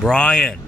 Brian.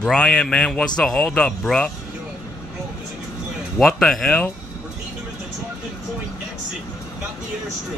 Brian, man, what's the holdup, bruh? What the hell?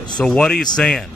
So what are you saying?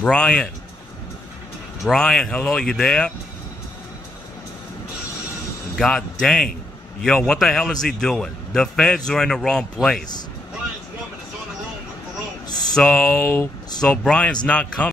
Brian. Brian, hello, you there? God dang. Yo, what the hell is he doing? The feds are in the wrong place. Brian's. So, so Brian's not coming.